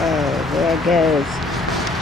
There goes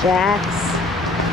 Jax,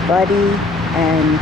Buddy, and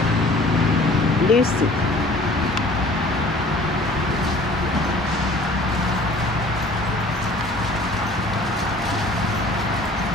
Lucy.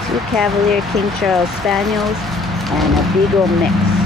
Two Cavalier King Charles Spaniels and a Beagle mix.